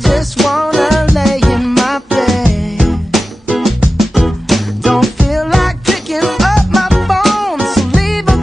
just want